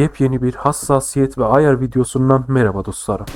Yepyeni bir hassasiyet ve ayar videosundan merhaba dostlarım.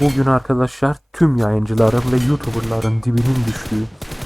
Bugün arkadaşlar tüm yayıncıların ve YouTuber'ların dibinin düştüğü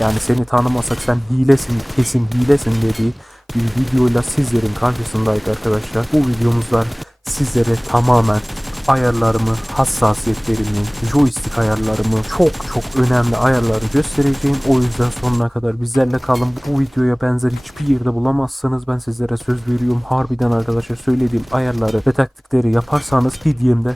yani seni tanımasak sen hilesin kesin hilesin dediği bir videoyla sizlerin karşısındayız arkadaşlar. Bu videomuzda sizlere tamamen ayarlarımı, hassasiyetlerimi, joystick ayarlarımı, çok çok önemli ayarları göstereceğim. O yüzden sonuna kadar bizlerle kalın. Bu videoya benzer hiçbir yerde bulamazsınız. Ben sizlere söz veriyorum. Harbiden arkadaşlar söylediğim ayarları ve taktikleri yaparsanız PDM'de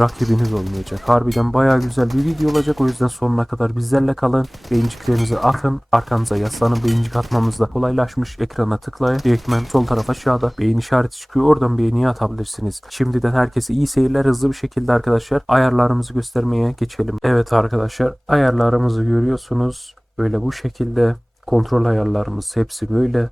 rakibiniz olmayacak. Harbiden baya güzel bir video olacak. O yüzden sonuna kadar bizlerle kalın. Beğeniciklerinizi atın. Arkanıza yaslanın. Beğenicik atmamız da kolaylaşmış. Ekrana tıklayın. Direktmen sol taraf aşağıda beğeni işareti çıkıyor. Oradan beğeniyi atabilirsiniz. Şimdiden herkese iyi seyirler. Hızlı bir şekilde arkadaşlar ayarlarımızı göstermeye geçelim. Evet arkadaşlar ayarlarımızı görüyorsunuz. Böyle bu şekilde kontrol ayarlarımız hepsi böyle.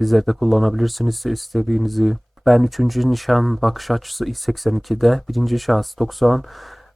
Sizler de kullanabilirsiniz istediğinizi. Ben 3. nişan bakış açısı 82'de, birinci şahıs 90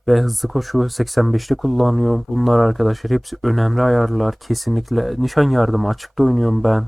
ve hızlı koşu 85'te kullanıyorum. Bunlar arkadaşlar hepsi önemli ayarlar. Kesinlikle nişan yardımı açıkta oynuyorum ben.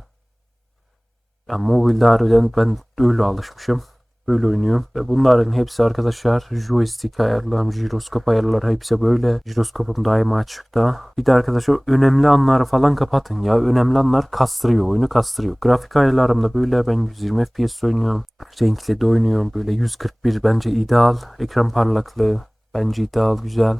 Yani mobilde harbiden ben öyle alışmışım. Böyle oynuyorum. Ve bunların hepsi arkadaşlar joystick ayarlarım, jiroskop ayarları hepsi böyle. Jiroskopum daima açıkta. Bir de arkadaşlar önemli anları falan kapatın ya. Önemli anlar kastırıyor. Oyunu kastırıyor. Grafik ayarlarımda böyle ben 120 FPS oynuyorum. Renkli de oynuyorum. Böyle 141 bence ideal. Ekran parlaklığı bence ideal, güzel.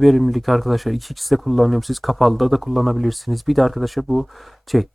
Verimlilik arkadaşlar 2x'de kullanıyorum. Siz kapalıda da kullanabilirsiniz. Bir de arkadaşlar bu şey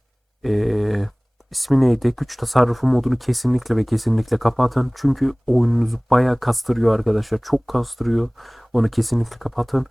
eee ismi neydi? Güç tasarrufu modunu kesinlikle ve kesinlikle kapatın. Çünkü oyununuzu bayağı kastırıyor arkadaşlar. Çok kastırıyor. Onu kesinlikle kapatın.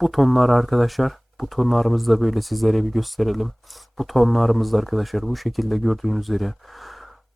Butonlar arkadaşlar. Butonlarımızı da böyle sizlere bir gösterelim. Butonlarımız da arkadaşlar bu şekilde gördüğünüz üzere.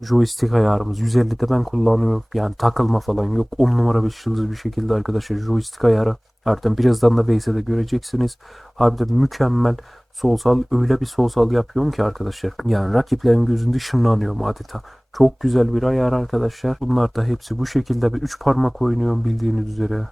Joystick ayarımız 150'de ben kullanıyorum. Yani takılma falan yok. 10 numara 5 yıldız bir şekilde arkadaşlar joystick ayarı. Artık birazdan da VS'de göreceksiniz. Harbiden mükemmel solsal öyle bir solsal yapıyorum ki arkadaşlar. Yani rakiplerin gözünde ışınlanıyorum adeta. Çok güzel bir ayar arkadaşlar. Bunlar da hepsi bu şekilde bir 3 parmak oynuyorum bildiğiniz üzere.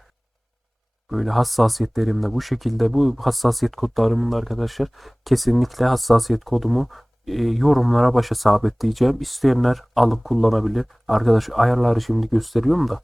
Böyle hassasiyetlerim de bu şekilde. Bu hassasiyet kodlarımın da arkadaşlar kesinlikle hassasiyet kodumu e, yorumlara başa sabitleyeceğim. İsteyenler alıp kullanabilir. Arkadaş ayarları şimdi gösteriyorum da.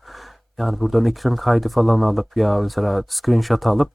Yani buradan ekran kaydı falan alıp ya mesela screenshot alıp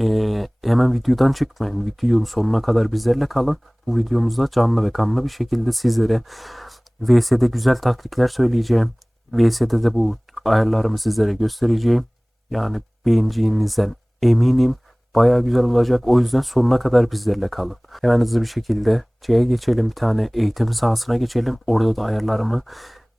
e, hemen videodan çıkmayın. Videonun sonuna kadar bizlerle kalın. Bu videomuzda canlı ve kanlı bir şekilde sizlere VS'de güzel taktikler söyleyeceğim. VS'de de bu ayarlarımı sizlere göstereceğim. Yani beğeneceğinizden eminim. Baya güzel olacak. O yüzden sonuna kadar bizlerle kalın. Hemen hızlı bir şekilde şeye geçelim. Bir tane eğitim sahasına geçelim. Orada da ayarlarımı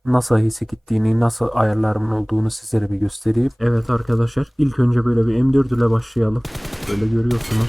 nasıl hisse gittiğini, nasıl ayarlarımın olduğunu sizlere bir göstereyim. Evet arkadaşlar ilk önce böyle bir M4 ile başlayalım. Böyle görüyorsunuz.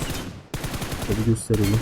Şöyle gösterelim.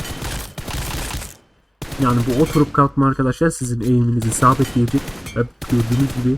Yani bu oturup kalkma arkadaşlar sizin eğiminizi sabitleyecek. Ve gördüğünüz gibi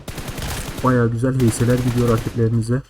baya güzel heyseler gidiyor rakiplerinize.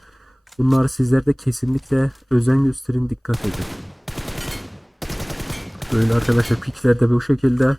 Bunlar sizler de kesinlikle özen gösterin, dikkat edin. Böyle arkadaşlar piklerde bu şekilde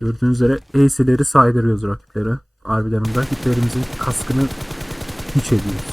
gördüğünüz üzere heyseleri saydırıyoruz rakiplere. Harbiden rakiplerimizin kaskını hiç ediyoruz.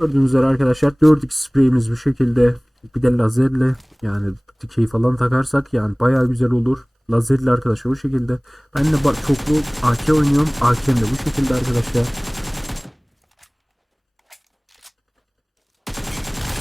Gördüğünüz üzere arkadaşlar 4x spreyimiz bu şekilde bir de lazerle yani dikey falan takarsak yani baya güzel olur. Lazerle arkadaşlar bu şekilde. Ben de çoklu AK oynuyorum. AK'm de bu şekilde arkadaşlar.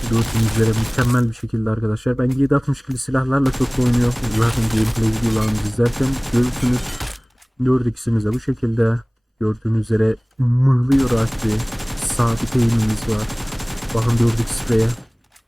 Gördüğünüz üzere mükemmel bir şekilde arkadaşlar. Ben 7.62'li silahlarla çok oynuyorum. Zaten gameplay videolarımı izlerken görürsünüz. 4x'imiz de bu şekilde. Gördüğünüz üzere mıhlıyor rakibi. Sabit eğimimiz var. Bakın 4x spreye.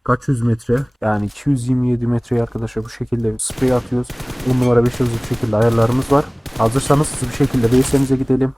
Kaç yüz metre? Yani 227 metreye arkadaşlar bu şekilde sprey atıyoruz. 10 numara 5 yıldızlı şekilde ayarlarımız var. Hazırsanız hızlı bir şekilde base'lerimize gidelim.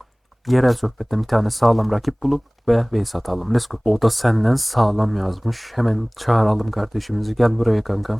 Yerel sohbetten bir tane sağlam rakip bulup ve base atalım. Let's go. O da senden sağlam yazmış. Hemen çağıralım kardeşimizi. Gel buraya kanka.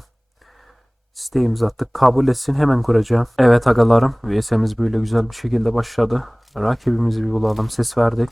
İsteğimizi attık. Kabul etsin hemen kuracağım. Evet agalarım. VS'miz böyle güzel bir şekilde başladı. Rakibimizi bir bulalım. Ses verdik.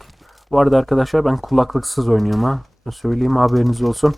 Bu arada arkadaşlar ben kulaklıksız oynuyorum ha. Söyleyeyim haberiniz olsun.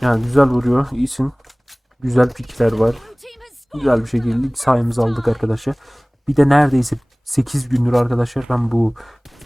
Yani güzel vuruyor. iyisin. Güzel pikler var. Güzel bir şekilde ilk sayımızı aldık arkadaşlar. Bir de neredeyse 8 gündür arkadaşlar ben bu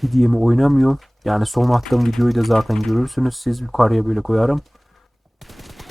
PDM'i oynamıyorum. Yani son attığım videoyu da zaten görürsünüz. Siz yukarıya böyle koyarım.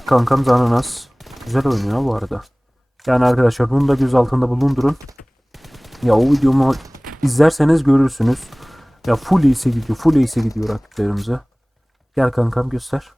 Kankam Zananas. Güzel oynuyor bu arada. Yani arkadaşlar bunu da göz altında bulundurun. Ya o videomu İzlerseniz görürsünüz. Ya full iyisi gidiyor. Full iyisi gidiyor rakiplerimize. Gel kankam göster.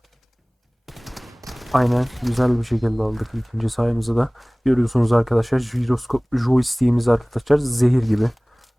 Aynen güzel bir şekilde aldık ikinci sayımızı da. Görüyorsunuz arkadaşlar jiroskop joystick'imiz arkadaşlar zehir gibi.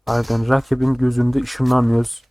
Aynen rakibin gözünde ışınlanmıyoruz.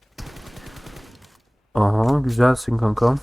Aha güzelsin kankam.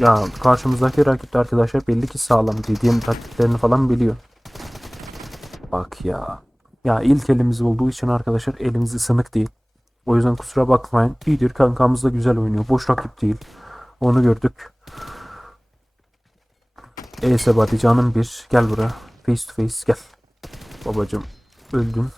Ya karşımızdaki rakip arkadaşlar belli ki sağlam. Dediğim taktiklerini falan biliyor. Bak ya. Ya ilk elimiz olduğu için arkadaşlar elimiz ısınık değil. O yüzden kusura bakmayın. İyidir kankamız da güzel oynuyor. Boş rakip değil. Onu gördük. E Sebati canım bir. Gel buraya. Face to face gel. Babacım öldün.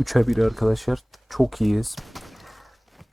3'e 1 arkadaşlar. Çok iyiyiz.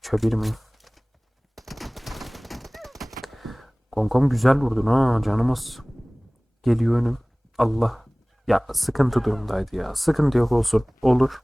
3'e 1 mi? Konkam güzel vurdun ha canımız. Geliyor önüm. Allah. Ya sıkıntı durumdaydı ya. Sıkıntı yok olsun. Olur.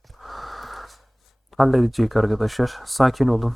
Halledecek arkadaşlar. Sakin olun.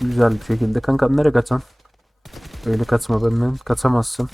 Güzel bir şekilde. Kankam nereye kaçan? Öyle kaçma benden. Kaçamazsın.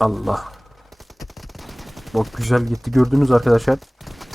Allah. Bak güzel gitti. Gördünüz arkadaşlar.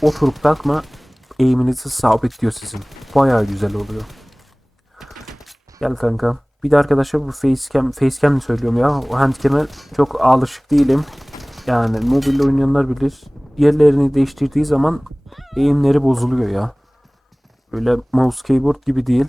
Oturup takma. Eğiminizi sabitliyor sizin. Bayağı güzel oluyor. Gel kanka. Bir de arkadaşlar bu facecam, facecam mi söylüyorum ya? O handcam'e çok alışık değilim. Yani mobil oynayanlar bilir. Yerlerini değiştirdiği zaman eğimleri bozuluyor ya. Öyle mouse keyboard gibi değil.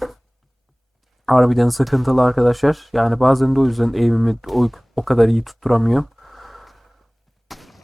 Harbiden sıkıntılı arkadaşlar. Yani bazen de o yüzden eğimimi o, o kadar iyi tutturamıyorum.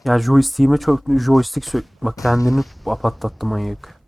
Ya joystick'ime çok joystick sö- bak kendini patlattı manyak.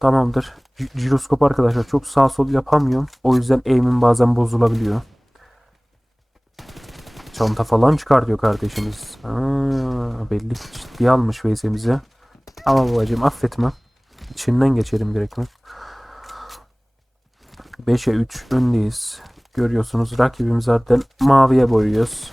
Tamamdır. Jiroskop arkadaşlar çok sağ sol yapamıyorum. O yüzden aim'im bazen bozulabiliyor. Çanta falan çıkar diyor kardeşimiz. Aa, belli ki ciddiye almış VS'mizi. Ama babacığım affetme. İçinden geçelim direkt mi? 5'e 3 öndeyiz. Görüyorsunuz rakibimiz zaten maviye boyuyoruz.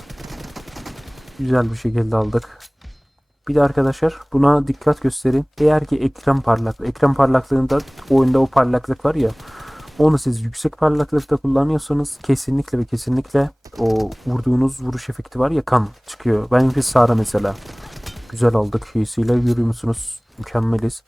Güzel bir şekilde aldık. Bir de arkadaşlar buna dikkat gösterin. Eğer ki ekran parlaklığı, ekran parlaklığında oyunda o parlaklık var ya onu siz yüksek parlaklıkta kullanıyorsanız kesinlikle ve kesinlikle o vurduğunuz vuruş efekti var ya kan çıkıyor. Benimki Sara mesela. Güzel aldık hisiyle görüyor musunuz? Mükemmeliz.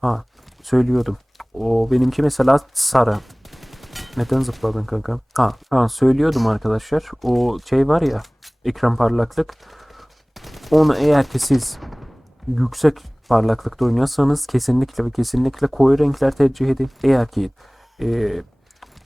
Ha söylüyordum. O benimki mesela Sara. Neden zıpladın kanka? Ha, ha söylüyordum arkadaşlar. O şey var ya ekran parlaklık. Onu eğer ki siz yüksek parlaklıkta oynuyorsanız kesinlikle ve kesinlikle koyu renkler tercih edin. Eğer ki e,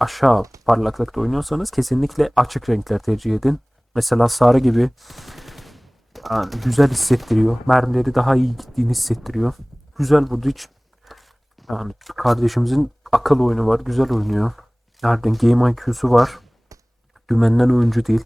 aşağı parlaklıkta oynuyorsanız kesinlikle açık renkler tercih edin. Mesela sarı gibi yani güzel hissettiriyor. Mermileri daha iyi gittiğini hissettiriyor. Güzel bu hiç yani kardeşimizin akıl oyunu var. Güzel oynuyor. Nereden game IQ'su var. Dümenden oyuncu değil.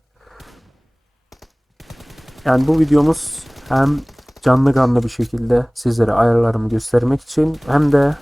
Yani bu videomuz hem canlı kanlı bir şekilde sizlere ayarlarımı göstermek için hem de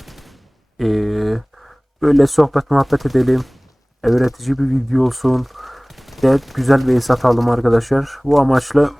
eee, böyle sohbet muhabbet edelim. Öğretici bir video olsun. De güzel bir es atalım arkadaşlar. Bu amaçla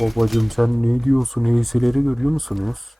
Babacım sen ne diyorsun? ES'leri görüyor musunuz?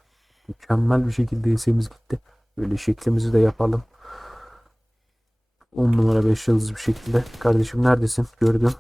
Mükemmel bir şekilde ES'imiz gitti. Böyle şeklimizi de yapalım. 10 numara 5 yıldız bir şekilde. Kardeşim neredesin? Gördüm.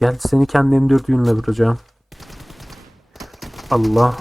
Gel seni kendi M4'ünle vuracağım. Allah.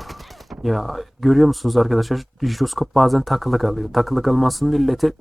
Ya görüyor musunuz arkadaşlar? Jiroskop bazen takılı kalıyor. Takılı kalmasının illeti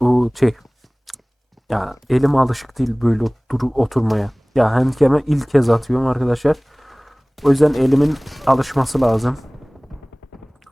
bu şey ya elim alışık değil böyle duru oturmaya. Ya handcam'e ilk kez atıyorum arkadaşlar. O yüzden elimin alışması lazım.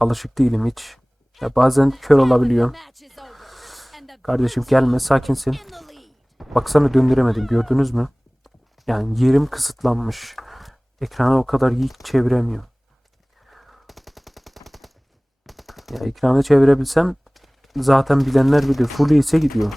Alışık değilim hiç. Ya bazen kör olabiliyorum. Kardeşim gelme sakinsin. Baksana döndüremedim gördünüz mü? Yani yerim kısıtlanmış. Ekranı o kadar iyi çeviremiyor. Ya ekranı çevirebilsem zaten bilenler bilir. Full ise gidiyor.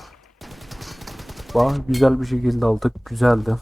Bak güzel bir şekilde aldık. Güzeldi.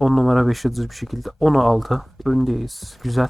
10 numara 5 yıldız bir şekilde 10'u aldı. Öndeyiz. Güzel.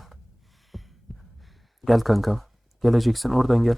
Gel kanka. Geleceksin. Oradan gel.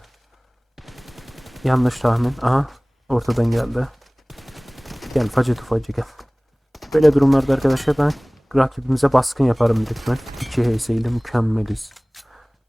Yanlış tahmin. Aha. Ortadan geldi. Gel facı tufacı gel. Böyle durumlarda arkadaşlar ben rakibimize baskın yaparım lütfen. 2 HS ile mükemmeliz.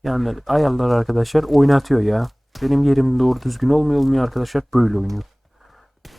Yani ayarlar arkadaşlar oynatıyor ya. Benim yerim doğru düzgün olmuyor olmuyor arkadaşlar böyle oynuyor.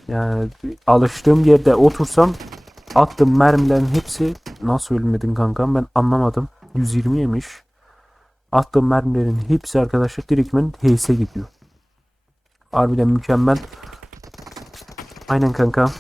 Yani alıştığım yerde otursam attım mermilerin hepsi nasıl ölmedin kankam ben anlamadım. 120 yemiş. Attığım mermilerin hepsi arkadaşlar direktmen HS'e gidiyor. Harbiden mükemmel. Aynen kanka.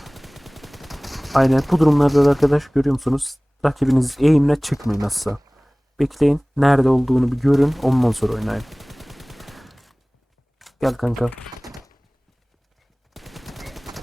Aynen bu durumlarda da arkadaş görüyor musunuz? Rakibiniz eğimle çıkmayın asla. Bekleyin. Nerede olduğunu bir görün. Ondan sonra oynayın. Gel kanka.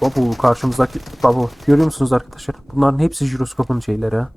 Babu karşımızdaki babu. Görüyor musunuz arkadaşlar? Bunların hepsi jiroskopun şeyleri ha.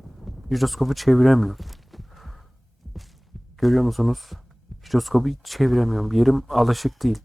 Jiroskopu çeviremiyorum. Görüyor musunuz? Jiroskopu çeviremiyorum. Yerim alışık değil.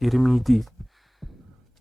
Yerim iyi değil.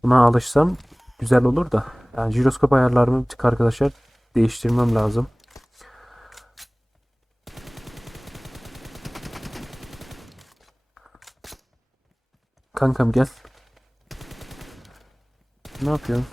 Buna alışsam güzel olur da. Yani jiroskop ayarlarımı bir tık arkadaşlar değiştirmem lazım. Kankam gel. Ne yapıyorsun?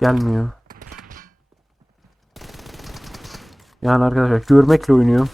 Gelmiyor. Yani arkadaşlar görmekle oynuyorum.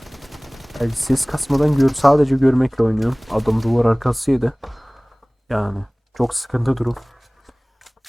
Yani ses kasmadan gör sadece görmekle oynuyorum. Adam duvar arkasıydı. Yani çok sıkıntı durum.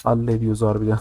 Hallediyoruz harbiden.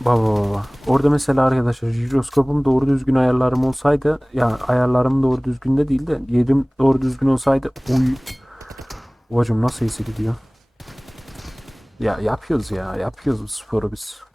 Baba baba. Orada mesela arkadaşlar jiroskopum doğru düzgün ayarlarım olsaydı ya ayarlarım doğru düzgün de değil de yerim doğru düzgün olsaydı uy Babacım nasıl iyisi gidiyor? Ya yapıyoruz ya yapıyoruz bu sporu biz.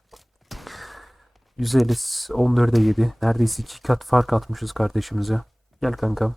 Güzeliz 14'e 7 neredeyse iki kat fark atmışız kardeşimize. Gel kankam.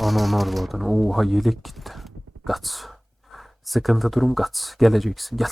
Ananar bu adam. Oha yelek gitti. Gats. Sıkıntı durum gats. Geleceksin gel.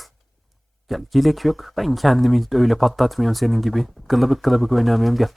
Gel yelek yok. Ben kendimi öyle patlatmıyorum senin gibi. Kılıbık kılıbık oynamıyorum gel.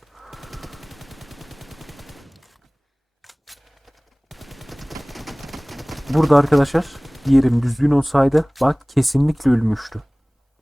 Burada arkadaşlar yerim düzgün olsaydı bak kesinlikle ölmüştü.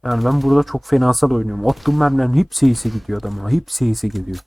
Yani ben burada çok fenasal oynuyorum. Attığım mermilerin hepsi iyisi gidiyor adama. Hepsi iyisi gidiyor.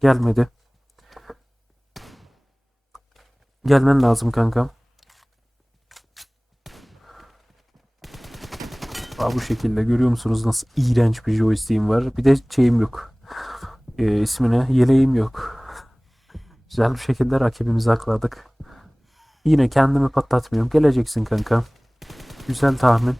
Gelmedi. Gelmen lazım kankam. Aa, bu şekilde görüyor musunuz nasıl iğrenç bir joystick'im var. Bir de şeyim yok. Ee, ismine yeleğim yok. Güzel bir şekilde rakibimizi akladık. Yine kendimi patlatmıyorum. Geleceksin kanka. Güzel tahmin.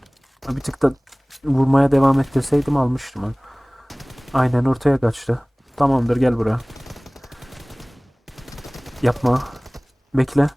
Bir tık da vurmaya devam ettirseydim almıştım onu. Aynen ortaya kaçtı. Tamamdır gel buraya. Yapma. Bekle.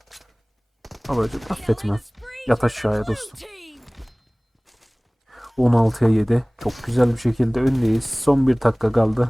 Babacım affetme. Yat aşağıya dostum. 16'ya 7. Çok güzel bir şekilde öndeyiz. Son bir dakika kaldı.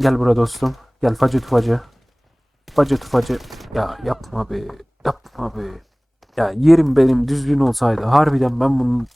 Gel buraya dostum. Gel facı tufacı. Facı tufacı. Ya yapma be. Yapma be. Ya yerim benim düzgün olsaydı. Harbiden ben bunun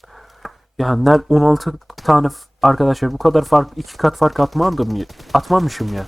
yani ner 16 tane arkadaşlar bu kadar fark iki kat fark atmadım. Atmamışım ya.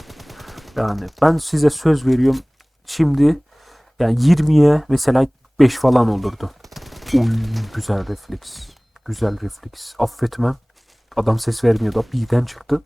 Yani ben size söz veriyorum. Şimdi yani 20'ye mesela 5 falan olurdu. Uy, güzel refleks. Güzel refleks. Affetmem. Adam ses vermiyordu. Birden çıktı.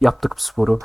Yaptık sporu.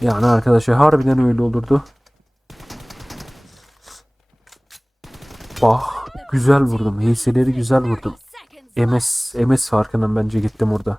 Yani arkadaşlar harbiden öyle olurdu. Bah. Güzel vurdum. Heyseleri güzel vurdum. MS, MS farkından bence gittim orada.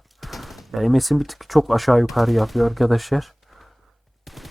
Ya MS'in bir tık çok aşağı yukarı yapıyor arkadaşlar.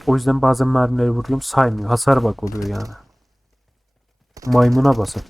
O yüzden bazen mermileri vuruyorum saymıyor. Hasar bak oluyor yani. Maymuna basın.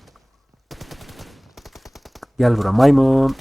Gel bura maymun.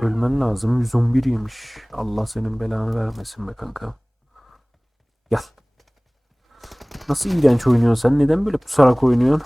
Ölmen lazım. 111 yemiş. Allah senin belanı vermesin be kanka. Gel. Nasıl iğrenç oynuyorsun sen? Neden böyle pusarak oynuyorsun?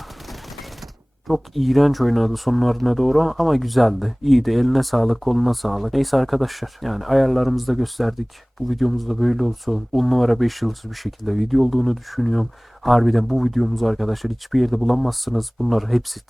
Çok iğrenç oynadı sonlarına doğru ama güzeldi. İyiydi. Eline sağlık, koluna sağlık. Neyse arkadaşlar. Yani ayarlarımızı da gösterdik. Bu videomuzda böyle olsun. 10 numara 5 yıldız bir şekilde video olduğunu düşünüyorum. Harbiden bu videomuzu arkadaşlar hiçbir yerde bulamazsınız. Bunlar hepsi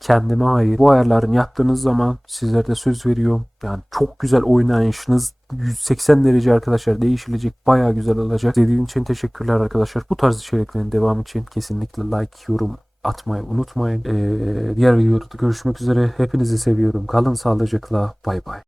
kendime ait. Bu ayarların yaptığınız zaman sizlere de söz veriyorum. Yani çok güzel oynayışınız 180 derece arkadaşlar değişilecek. Baya güzel olacak. Dediğin için teşekkürler arkadaşlar. Bu tarz içeriklerin devamı için kesinlikle like, yorum atmayı unutmayın. Ee, diğer videoda görüşmek üzere. Hepinizi seviyorum. Kalın sağlıcakla. Bay bay.